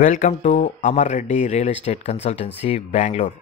Welcome to Amar Reddy Real Estate Consultancy, Bangalore.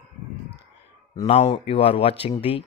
Now you are watching the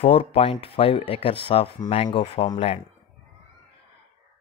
4.5 acres of mango farmland.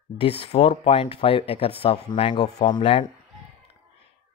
This 4.5 acres of mango farmland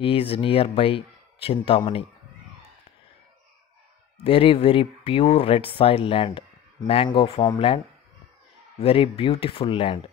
is nearby Chintamani. Very, very pure red soil land, mango farmland, very beautiful land.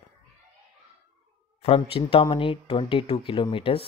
From Chintamani 22 kilometers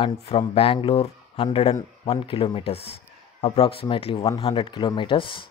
and from Bangalore 101 kilometers, approximately 100 kilometers.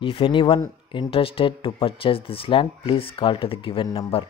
If anyone interested to purchase this land, please call to the given number.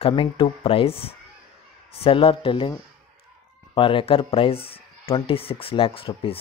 Coming to price, seller telling per acre price 26 lakhs rupees.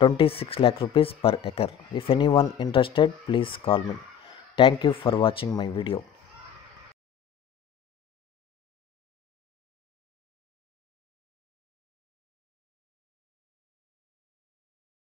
26 lakh rupees per acre. If anyone interested, please call me. Thank you for watching my video.